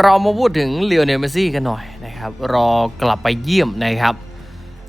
เรามาพูดถึงเล o อเนลเมสซี่กันหน่อยนะครับ รอกลับไปเยี่ยมนะครับ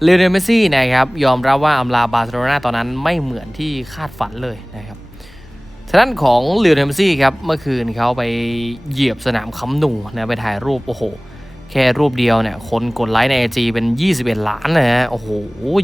เล o อเนลเมสซี่นะครับ ยอมรับว่าอำลาบาร์เซโลนาตอนนั้นไม่เหมือนที่คาดฝันเลยนะครับทางด้านของเล o อเนลเมสซี่ครับเมื่อคืนเขาไปเหยียบสนามคัมนูนะไปถ่ายรูปโอ้โห แค่รูปเดียวเนี่ยคนกดไลค์ในไอจีเป็น 21 ล้านนะฮะโอ้โห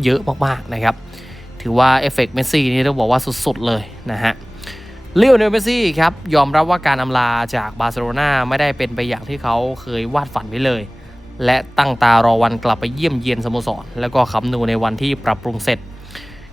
เยอะมากๆนะครับ ถือว่าเอฟเฟกต์เมสซี่นี่ต้องบอกว่าสุดๆเลยนะฮะ เลโอเนลเมซี่ครับยอมรับว่าการอำลาจากบาร์เซโลนาไม่ได้เป็นไปอย่างที่เขาเคยวาดฝันไว้เลย และตั้งตารอวันกลับไปเยี่ยมเยียนสโมสร แล้วก็คำนูในวันที่ปรับปรุงเสร็จ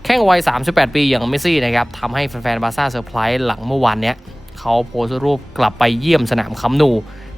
แข้งวัย 38 ปีอย่างเมซี่นะครับทำให้แฟนๆบาร์ซ่าเซอร์ไพรส์หลังเมื่อวานเนี้ยเขาโพสต์รูปกลับไปเยี่ยมสนามคัมนู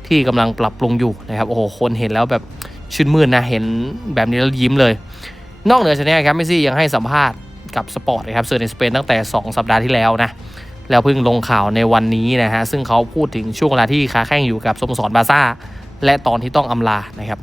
ที่กำลังปรับปรุงอยู่นะครับโอ้โหคนเห็นแล้วแบบชื่นมื่นนะเห็นแบบนี้แล้วยิ้มเลย นอกเหนือจากนี้ครับเมซี่ยังให้สัมภาษณ์กับสปอร์ตนะครับสื่อในสเปนตั้งแต่ 2 สัปดาห์ที่แล้วนะ แล้วเพิ่งลงข่าวในวันนี้นะฮะซึ่งเขาพูดถึงช่วงเวลาที่ค้าแข่งอยู่กับสโมสรบาซ่า และตอนที่ต้องอำลานะครับ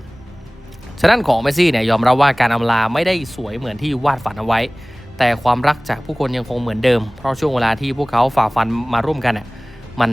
ฉะนั้นของเมสซี่เนี่ยยอมรับว่าการอำลาไม่ได้สวยเหมือนที่วาดฝันเอาไว้ แต่ความรักจากผู้คนยังคงเหมือนเดิม เพราะช่วงเวลาที่พวกเขาฝ่าฟันมาร่วมกันอะมัน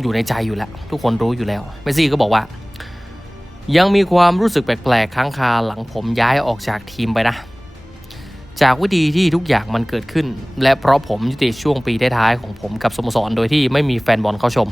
อยู่ในใจอยู่แล้ว ทุกคนรู้อยู่แล้วเมสซี่ก็บอกว่า ยังมีความรู้สึกแปลกๆค้างคาหลังผมย้ายออกจากทีมไปนะ จากวิธีที่ทุกอย่างมันเกิดขึ้น และเพราะผมยุติช่วงปีท้ายๆของผมกับสโมสรโดยที่ไม่มีแฟนบอลเข้าชม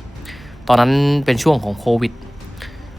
ตอนนั้นเป็นช่วงของโควิด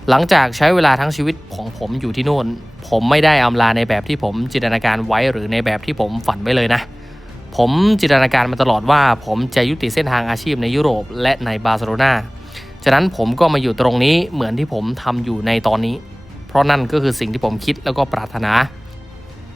หลังจากใช้เวลาทั้งชีวิตของผมอยู่ที่โน่น ผมไม่ได้อำลาในแบบที่ผมจินตนาการไว้หรือในแบบที่ผมฝันไว้เลยนะ ผมจินตนาการมาตลอดว่า ผมจะยุติเส้นทางอาชีพในยุโรป และในบาร์เซโลนาฉะนั้นผมก็มาอยู่ตรงนี้เหมือนที่ผมทำอยู่ในตอนนี้ เพราะนั่นก็คือสิ่งที่ผมคิดแล้วก็ปรารถนา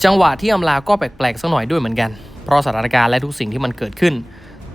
จังหวะที่อำลาก็แปลกๆสักหน่อยด้วยเหมือนกัน เพราะสถานการณ์และทุกสิ่งที่มันเกิดขึ้น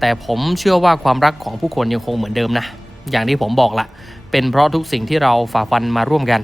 แต่ผมเชื่อว่าความรักของผู้คนยังคงเหมือนเดิมนะ อย่างที่ผมบอกละ เป็นเพราะทุกสิ่งที่เราฝ่าฟันมาร่วมกัน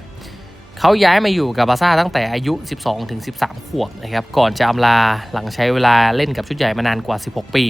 เขาย้ายมาอยู่กับบาซ่าตั้งแต่อายุ 12ถึง13 ขวบนะครับ ก่อนจะอำลาหลังใช้เวลาเล่นกับชุดใหญ่มานานกว่า 16 ปี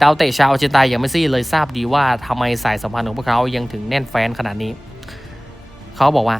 ดาวเตะชาวอาร์เจนตินาอย่างเมสซี่เลยทราบดีว่าทำไมสายสัมพันธ์ของพวกเขายังถึงแน่นแฟ้นขนาดนี้ เขาบอกว่า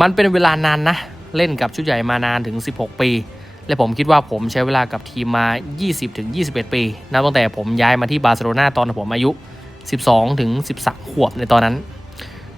มันเป็นเวลานานนะ เล่นกับชุดใหญ่มานานถึง 16 ปี และผมคิดว่าผมใช้เวลากับทีมมา 20-21 ปี นับตั้งแต่ผมย้ายมาที่บาร์เซโลนาตอนผมอายุ 12-13 ขวบในตอนนั้น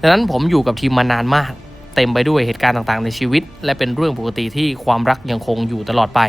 ดังนั้นผมอยู่กับทีมมานานมาก เต็มไปด้วยเหตุการณ์ต่างๆ ในชีวิต และเป็นเรื่องปกติที่ความรักยังคงอยู่ตลอดไป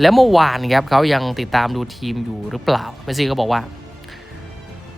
และเมื่อวานครับเขายังติดตามดูทีมอยู่หรือเปล่าเมสซี่ก็บอกว่า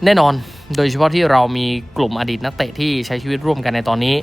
แน่นอน โดยเฉพาะที่เรามีกลุ่มอดีตนักเตะที่ใช้ชีวิตร่วมกันในตอนนี้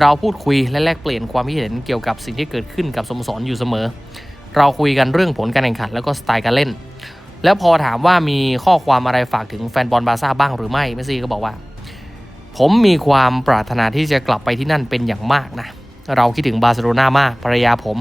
เราพูดคุยและแลกเปลี่ยนความคิดเห็นเกี่ยวกับสิ่งที่เกิดขึ้นกับสโมสรอยู่เสมอ เราคุยกันเรื่องผลการแข่งขันแล้วก็สไตล์การเล่น แล้วพอถามว่ามีข้อความอะไรฝากถึงแฟนบอลบาร์ซ่าบ้างหรือไม่เมสซี่ก็บอกว่า ผมมีความปรารถนาที่จะกลับไปที่นั่นเป็นอย่างมากนะ เราคิดถึงบาร์เซโลนามากภรรยาผม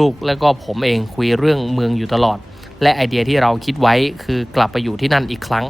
ลูกๆ แล้วก็ผมเองคุยเรื่องเมืองอยู่ตลอด และไอเดียที่เราคิดไว้คือกลับไปอยู่ที่นั่นอีกครั้ง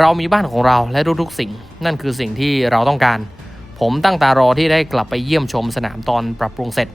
เรามีบ้านของเราและทุกๆสิ่ง นั่นคือสิ่งที่เราต้องการ ผมตั้งตารอที่ได้กลับไปเยี่ยมชมสนามตอนปรับปรุงเสร็จ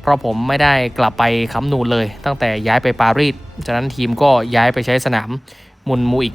เพราะผมไม่ได้กลับไปค้ำนูนเลย ตั้งแต่ย้ายไปปารีสจากนั้นทีมก็ย้ายไปใช้สนามมุนมูอีก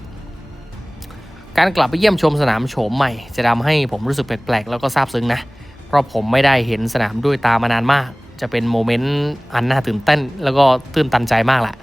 การกลับไปเยี่ยมชมสนามโฉมใหม่ จะทำให้ผมรู้สึกแปลกๆแล้วก็ซาบซึ้งนะ เพราะผมไม่ได้เห็นสนามด้วยตามานานมาก จะเป็นโมเมนต์อันน่าตื่นเต้น แล้วก็ตื่นตันใจมากแหละ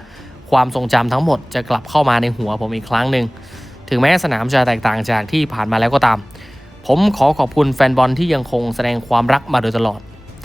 ความทรงจำทั้งหมดจะกลับเข้ามาในหัวผมอีกครั้งหนึ่ง ถึงแม้สนามจะแตกต่างจากที่ผ่านมาแล้วก็ตาม ผมขอขอบคุณแฟนบอลที่ยังคงแสดงความรักมาโดยตลอด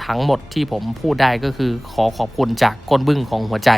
ทั้งหมดที่ผมพูดได้ก็คือขอขอบคุณจากก้นบึ้งของหัวใจ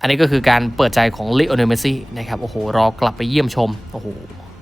อันนี้ก็คือการเปิดใจของลิโอเนลเมสซี่นะครับโอ้โหรอกลับไปเยี่ยมชมโอ้โห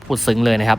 พูดซึ้งเลยนะครับ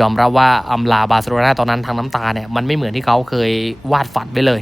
ยอมรับว่าอำลาบาร์เซโลนาตอนนั้นทางน้ำตาเนี่ยมันไม่เหมือนที่เขาเคยวาดฝันไว้เลย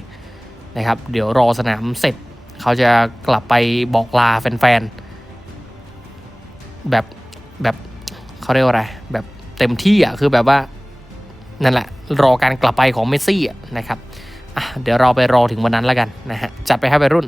นะครับ เดี๋ยวรอสนามเสร็จ เขาจะกลับไปบอกลาแฟนๆแบบแบบเขาเรียกว่าอะไรแบบ เต็มที่อะคือแบบว่านั่นแหละ รอการกลับไปของเมสซี่นะครับเดี๋ยวเราไปรอถึงวันนั้นแล้วกันนะฮะจัดไปให้ไปรุ่น